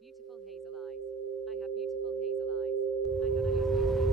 beautiful hazel eyes. I have beautiful hazel eyes. I have beautiful